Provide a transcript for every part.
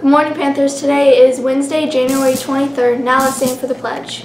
Good morning, Panthers. Today is Wednesday, January 23rd. Now let's stand for the pledge.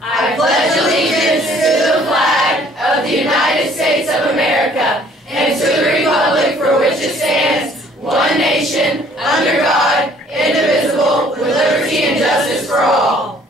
I pledge allegiance to the flag of the United States of America and to the republic for which it stands, one nation, under God, indivisible, with liberty and justice for all.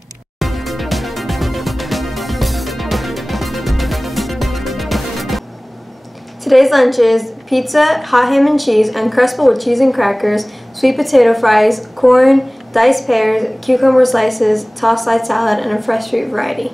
Today's lunch is pizza, hot ham and cheese, and crespel with cheese and crackers, sweet potato fries, corn, diced pears, cucumber slices, tossed side salad, and a fresh fruit variety.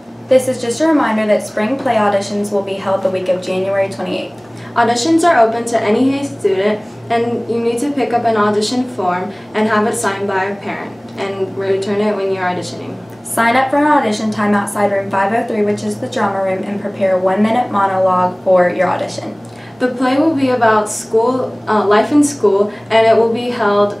This is just a reminder that spring play auditions will be held the week of January 28th. Auditions are open to any Hayes student, and you need to pick up an audition form and have it signed by a parent and return it when you're auditioning. Sign up for an audition time outside room 503, which is the drama room, and prepare a one minute monologue for your audition. The play will be about school, uh, life in school, and it will be held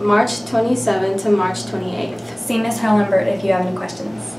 March 27 to March 28th. See Ms. Herlenbert if you have any questions.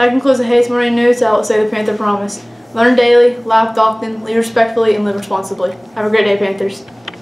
That concludes the Hayes Morning News. I will say the Panther Promise. Learn daily, laugh often, lead respectfully, and live responsibly. Have a great day, Panthers.